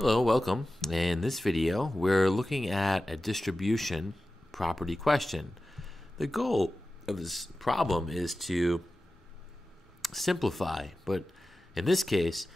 Hello, welcome. In this video, we're looking at a distribution property question. The goal of this problem is to simplify, but in this case,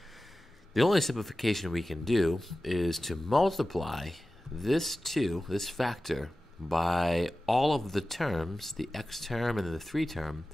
the only simplification we can do is to multiply this 2, this factor, by all of the terms, the x term and the 3 term,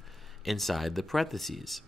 inside the parentheses.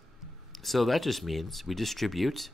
So that just means we distribute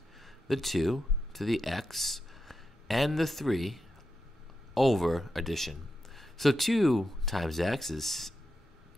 the 2 to the x and the 3 over addition. So 2 times x is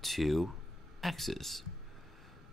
2 x's.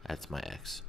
That's my x.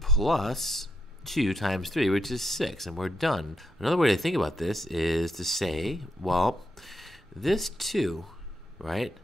Plus 2 times 3, which is 6, and we're done. Another way to think about this is to say, well, this 2, right,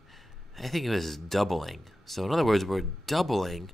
I think of it as doubling. So in other words, we're doubling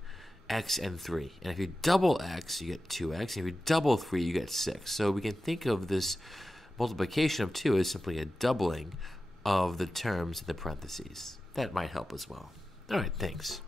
x and 3. And if you double x, you get 2x. And if you double 3, you get 6. So we can think of this multiplication of 2 is simply a doubling of the terms in the parentheses. That might help as well. All right, thanks.